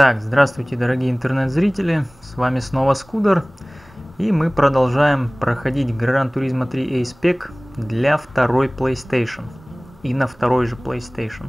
Так, здравствуйте, дорогие интернет-зрители, с вами снова Скудер, и мы продолжаем проходить Gran Turismo 3 Ace Pack для второй PlayStation. И на второй же PlayStation.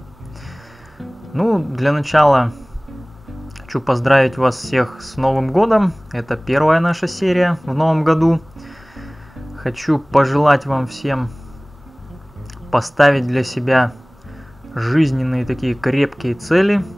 Ну, для начала хочу поздравить вас всех с Новым Годом, это первая наша серия в Новом году. Хочу пожелать вам всем поставить для себя жизненные такие крепкие цели –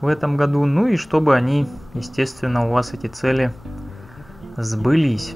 в этом году, ну и чтобы они, естественно, у вас эти цели сбылись,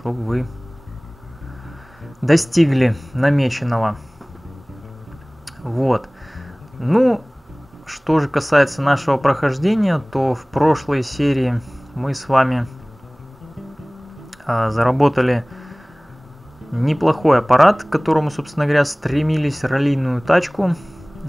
чтобы вы достигли намеченного. Вот. Ну, что же касается нашего прохождения, то в прошлой серии мы с вами а, заработали неплохой аппарат, к которому, собственно говоря, стремились раллийную тачку.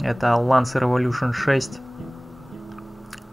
Это Lancer Revolution 6.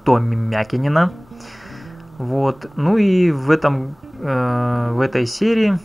Томми Мякинина. Вот. Ну и в, этом, э, в этой серии,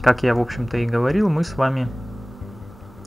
как я, в общем-то, и говорил, мы с вами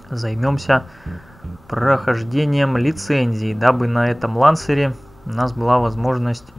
займемся прохождением лицензии, дабы на этом лансере у нас была возможность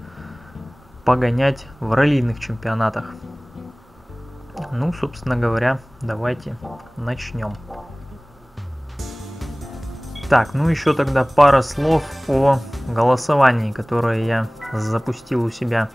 погонять в раллийных чемпионатах. Ну, собственно говоря, давайте начнем. Так, ну еще тогда пара слов о голосовании, которое я запустил у себя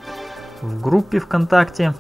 в группе ВКонтакте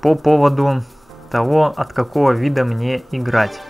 по поводу того, от какого вида мне играть.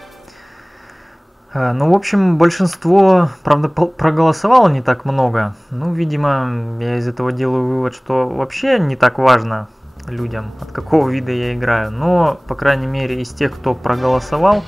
Э, ну, в общем, большинство, правда, проголосовало не так много. Ну, видимо, я из этого делаю вывод, что вообще не так важно людям, от какого вида я играю. Но, по крайней мере, из тех, кто проголосовал,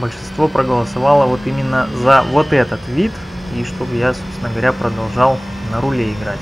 большинство проголосовало вот именно за вот этот вид, и чтобы я, собственно говоря, продолжал на руле играть.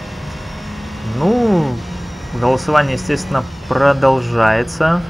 Ну, голосование, естественно, продолжается,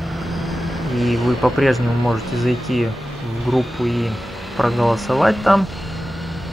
и вы по-прежнему можете зайти в группу и проголосовать там,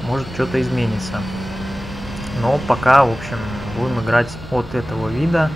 может что-то изменится. Но пока, в общем, будем играть от этого вида.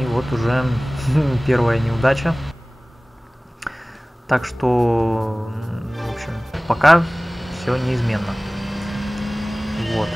И вот уже первая неудача. Так что, в общем, пока все неизменно. Вот.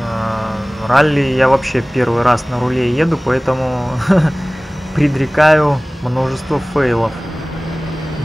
А, ралли я вообще первый раз на руле еду, поэтому предрекаю множество фейлов.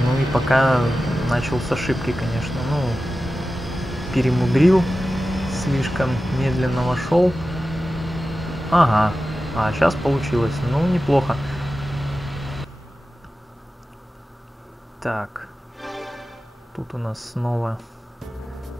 Ну и пока начал с ошибки, конечно. Ну, перемудрил, слишком медленно вошел. Ага, а сейчас получилось. Ну, неплохо. Так. Тут у нас снова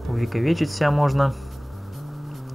увековечить себя можно.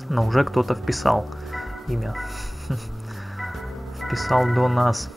Но уже кто-то вписал имя. Вписал до нас.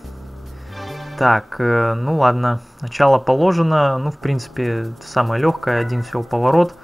Так, э, ну ладно. Начало положено. Ну, в принципе, самое легкое. Один всего поворот.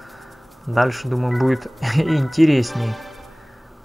Дальше, думаю, будет интересней.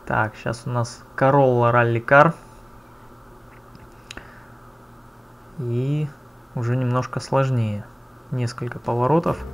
Так, сейчас у нас Corolla Rally Car. И уже немножко сложнее. Несколько поворотов.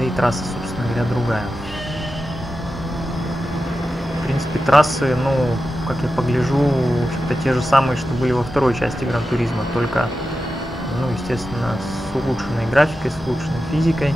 Да и трасса, собственно говоря, другая. В принципе, трассы, ну, как я погляжу, общем-то, те же самые, что были во второй части Гран Туризма, только, ну, естественно, с улучшенной графикой, с улучшенной физикой.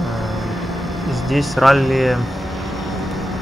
Э, здесь ралли,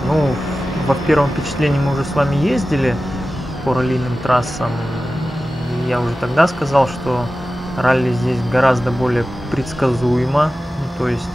ну, во первом впечатлении мы уже с вами ездили, по раллийным трассам. Я уже тогда сказал, что ралли здесь гораздо более предсказуемо. То есть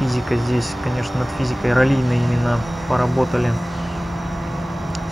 физика здесь, конечно, над физикой раллийной именно поработали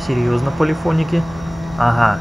серьезно полифоники. Ага,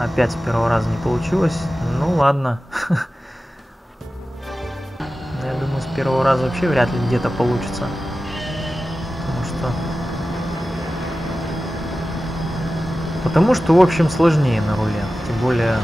опять с первого раза не получилось. Ну ладно. Я думаю, с первого раза вообще вряд ли где-то получится. Потому что Потому что, в общем, сложнее на руле. Тем более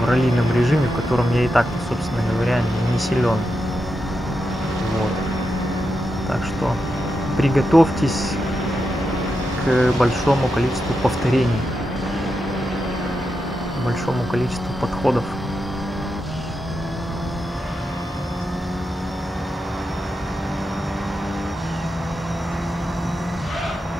в раллийном режиме, в котором я и так, собственно говоря, не силен. Так что приготовьтесь к большому количеству повторений, большому количеству подходов.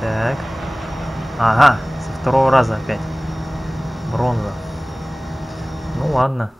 Так. Ага, второго раза опять. Бронза. Ну ладно.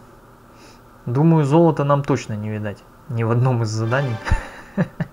Думаю, золота нам точно не видать. Ни в одном из заданий.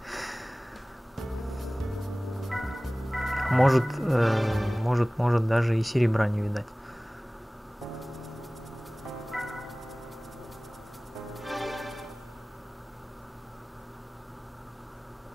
Может, э, может, может даже и серебра не видать.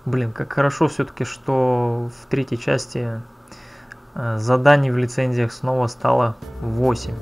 Блин, как хорошо все-таки, что в третьей части э, заданий в лицензиях снова стало 8.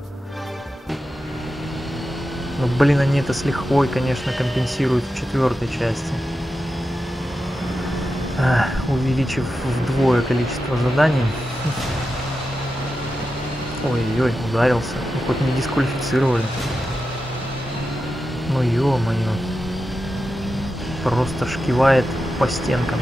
Ну, блин, они это с лихвой, конечно, компенсируют в четвертой части. Увеличив вдвое количество заданий. Ой-ой, ударился. Ну, хоть не дисквалифицировали. Ну, ё-моё. Просто шкивает по стенкам.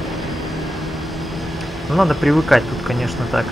Ну, надо привыкать тут, конечно, так.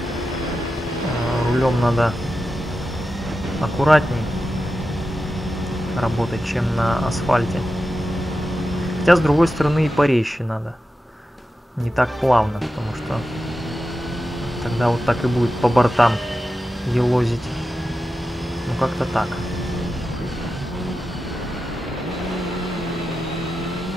А, рулем надо аккуратней работать, чем на асфальте. Хотя, с другой стороны, и порезче надо. Не так плавно, потому что тогда вот так и будет по бортам елозить. Ну, как-то так.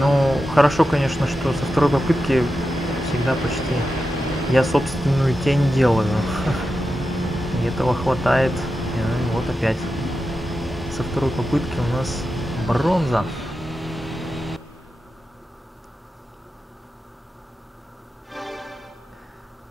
Ну, хорошо, конечно, что со второй попытки всегда почти я собственную тень делаю. Этого хватает. И вот опять. Со второй попытки у нас бронза.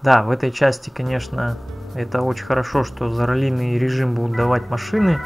Да, в этой части, конечно, это очень хорошо, что за раллийный режим будут давать машины.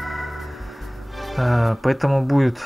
Э, поэтому будет,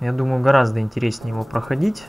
я думаю, гораздо интереснее его проходить.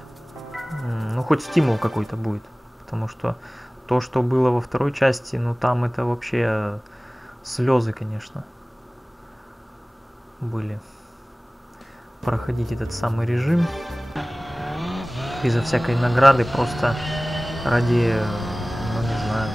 Ну, хоть стимул какой-то будет. Потому что то, что было во второй части, ну, там это вообще слезы, конечно, были. Проходить этот самый режим. Безо всякой награды, просто ради, ну, не знаю,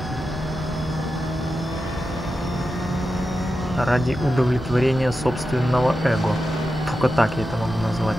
ради удовлетворения собственного эго. Только так я это могу назвать.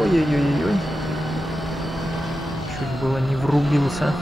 Ой-ой-ой-ой. Чуть было не врубился.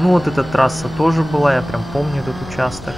Ну вот эта трасса тоже была, я прям помню этот участок.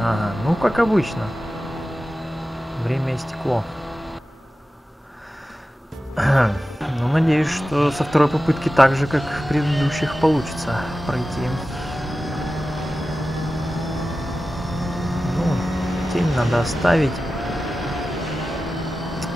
Ага, ну как обычно. Время истекло. Ну, надеюсь, что со второй попытки так же, как в предыдущих, получится пройти. тень надо оставить.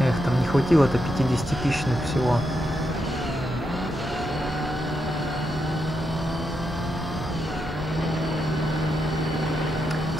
Эх, там не хватило-то 50 тысячных всего.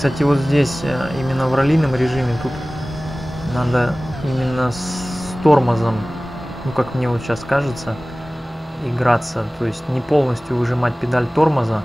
Кстати, вот здесь, э, именно в раллийном режиме, тут надо именно с тормозом, ну как мне вот сейчас кажется, играться. То есть не полностью выжимать педаль тормоза,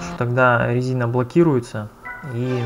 что тогда резина блокируется и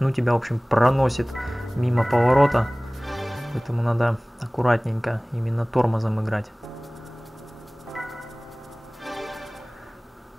ну тебя, в общем, проносит мимо поворота. Поэтому надо аккуратненько именно тормозом играть.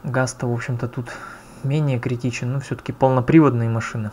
Газ-то, в общем-то, тут менее критичен, но все-таки полноприводные машины.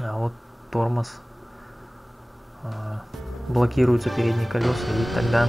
А вот тормоз а, блокируются передние колеса, и тогда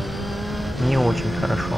не очень хорошо.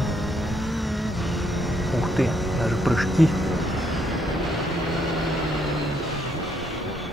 Ух ты, даже прыжки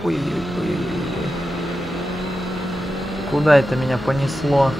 Ой-ой-ой. Куда это меня понесло?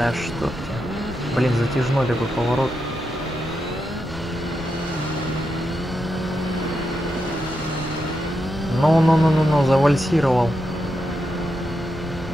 Да что ты. Блин, затяжной такой поворот. Ну-ну-ну-ну-ну, завальсировал.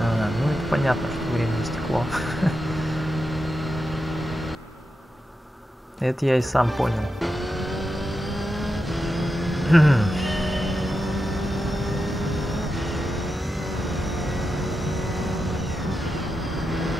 А, ну это понятно, что время истекло. Это я и сам понял.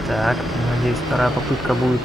Так, надеюсь, вторая попытка будет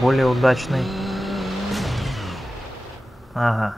более удачной. Ага.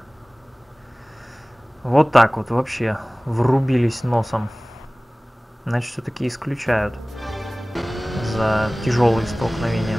Вот так вот вообще врубились носом. Значит, все-таки исключают за тяжелые столкновения.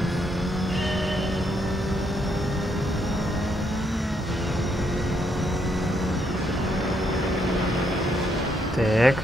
Так.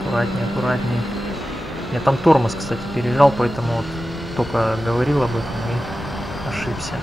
Аккуратнее, аккуратнее. Я там тормоз, кстати, пережал, поэтому вот только говорил об этом и ошибся.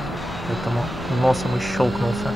Поэтому носом и щелкнулся.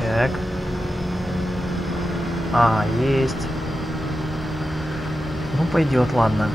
Так. А, есть. Ну, пойдет, ладно.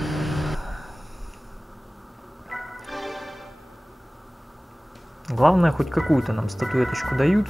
Главное, хоть какую-то нам статуэточку дают.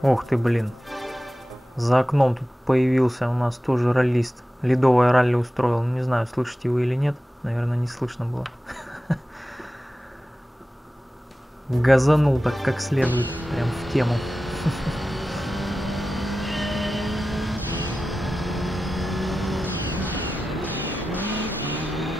Ох ты, блин. За окном тут появился у нас тоже ролист. Ледовое ралли устроил. Не знаю, слышите вы или нет. Наверное, не слышно было. Газанул так как следует. Прям в тему.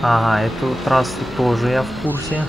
Ага, эту трассу тоже я в курсе.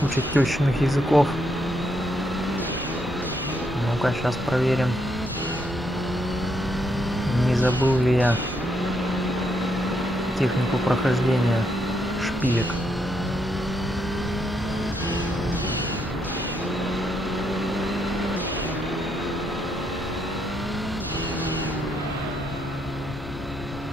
Куча тещиных языков. Ну-ка, сейчас проверим. Не забыл ли я технику прохождения шпилек.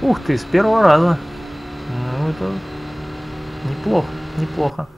Ух ты, с первого раза. Это неплохо, неплохо.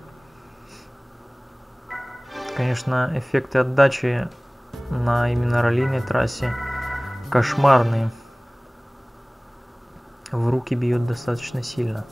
Конечно, эффекты отдачи на именно раллийной трассе кошмарные. В руки бьет достаточно сильно.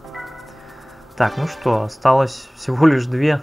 Так, ну что, осталось всего лишь две.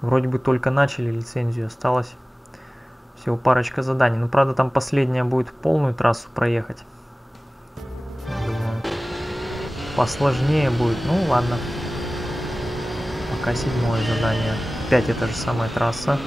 Вроде бы только начали лицензию, осталось всего парочка заданий. Ну, правда, там последняя будет полную трассу проехать посложнее будет. Ну ладно. Пока седьмое задание. Опять эта же самая трасса,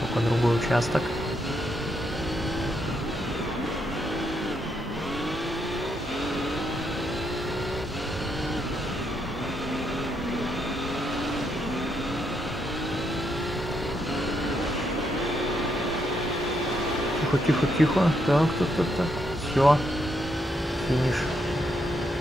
только другой участок. Тихо, тихо. Так, так, так, так. Все. Финиш.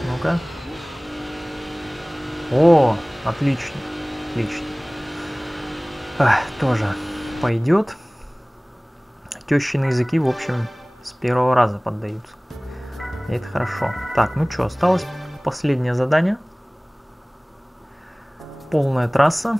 Ну-ка. О, отлично, отлично. А, тоже пойдет. Тещины языки, в общем, с первого раза поддаются. И это хорошо. Так, ну что, осталось последнее задание. Полная трасса.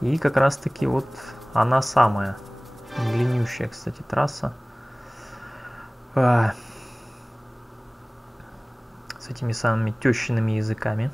И как раз таки вот она самая. Длиннющая, кстати, трасса. А, с этими самыми тещиными языками.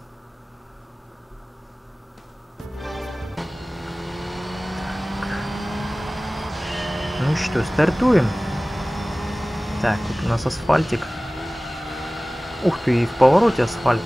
Что, стартуем. Так, тут у нас асфальтик. Ух ты, и в повороте асфальт.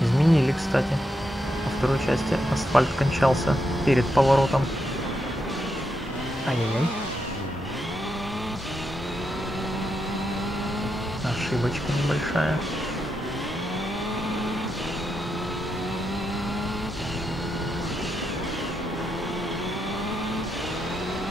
Изменили, кстати. Во второй части асфальт кончался перед поворотом. Ай-яй-яй. Ошибочка небольшая.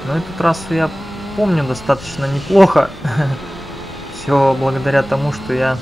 Но эту трассу я помню достаточно неплохо. Все благодаря тому, что я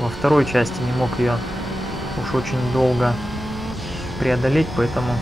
во второй части не мог ее уж очень долго преодолеть, поэтому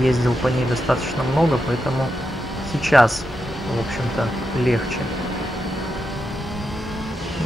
ездил по ней достаточно много, поэтому сейчас, в общем-то, легче.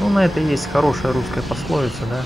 Ну, на это есть хорошая русская пословица, да.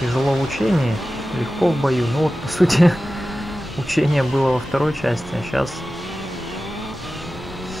Тяжело в учении, легко в бою. Ну вот, по сути, учение было во второй части, а сейчас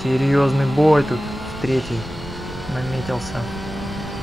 Серьезный бой тут в третий наметился.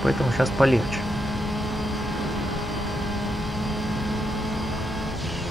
Поэтому сейчас полегче.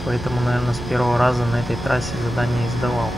Поэтому, наверное, с первого раза на этой трассе задание издавал.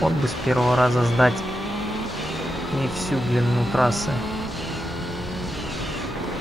Вот бы с первого раза сдать и всю длину трассы.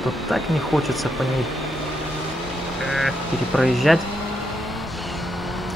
Тут так не хочется по ней перепроезжать.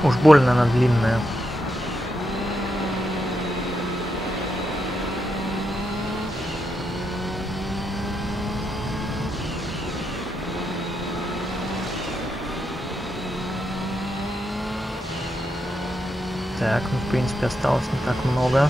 Уж больно она длинная. Так, ну в принципе осталось не так много.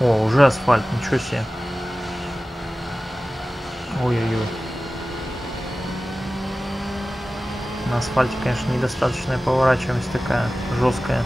О, уже асфальт, ничего себе. Ой-ой-ой. На асфальте, конечно, недостаточная поворачиваемость такая жесткая.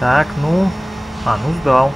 Так, ну... А, ну сдал.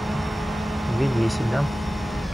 2.10, да?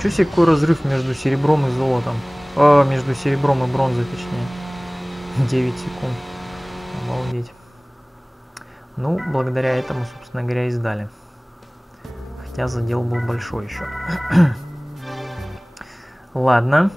Че себе какой разрыв между серебром и золотом? О, между серебром и бронзой, точнее. 9 секунд. Обалдеть. Ну, благодаря этому, собственно говоря, и сдали. Хотя задел был большой еще. Ладно.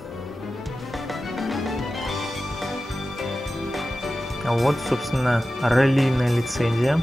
Вот, собственно, раллийная лицензия.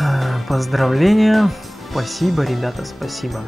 А, поздравления. Спасибо, ребята, спасибо.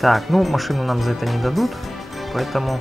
Так, ну, машину нам за это не дадут, поэтому,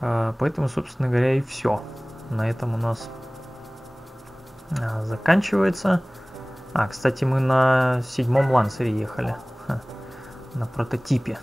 а, поэтому, собственно говоря, и все. На этом у нас а, заканчивается. А, кстати, мы на седьмом лансере ехали. Ха, на прототипе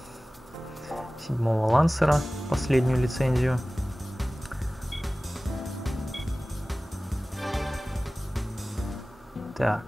седьмого лансера, последнюю лицензию. Так.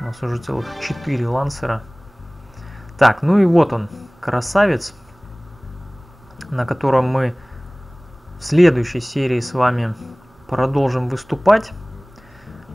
У нас уже целых 4 лансера. Так, ну и вот он, красавец, на котором мы в следующей серии с вами продолжим выступать.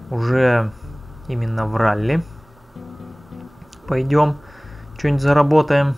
Уже именно в ралли. Пойдем, что-нибудь заработаем.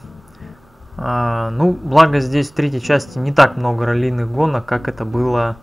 А, ну, благо здесь в третьей части не так много раллийных гонок, как это было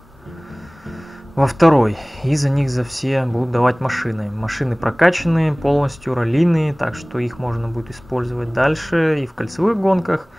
во второй. И за них за все будут давать машины. Машины прокачанные, полностью раллийные, так что их можно будет использовать дальше и в кольцевых гонках.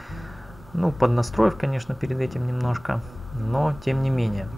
Ну, поднастроив, конечно, перед этим немножко, но тем не менее.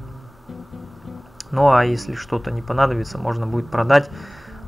Ну, а если что-то не понадобится, можно будет продать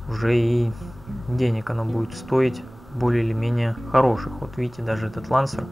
уже и денег оно будет стоить более или менее хороших. Вот видите, даже этот лансер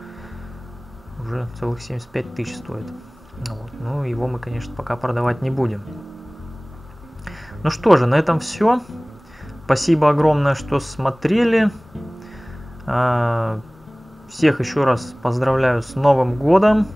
уже целых 75 тысяч стоит. Вот. Ну, его мы, конечно, пока продавать не будем. Ну что же, на этом все. Спасибо огромное, что смотрели. А, всех еще раз поздравляю с Новым годом.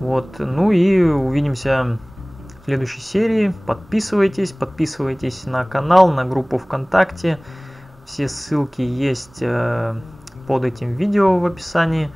Вот, ну и увидимся в следующей серии. Подписывайтесь, подписывайтесь на канал, на группу ВКонтакте. Все ссылки есть э, под этим видео в описании.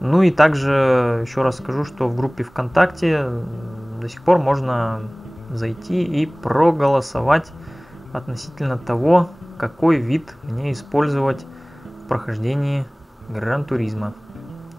Ну и также еще раз скажу, что в группе ВКонтакте до сих пор можно зайти и проголосовать относительно того, какой вид мне использовать в прохождении Гран Туризма.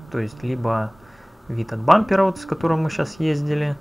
То есть либо вид от бампера, вот, с которым мы сейчас ездили,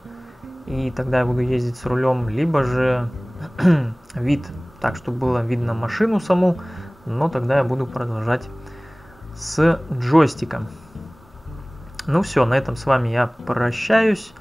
и тогда я буду ездить с рулем, либо же вид так, чтобы было видно машину саму, но тогда я буду продолжать с джойстиком. Ну все, на этом с вами я прощаюсь.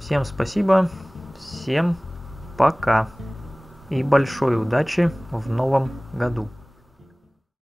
Всем спасибо, всем пока и большой удачи в новом году.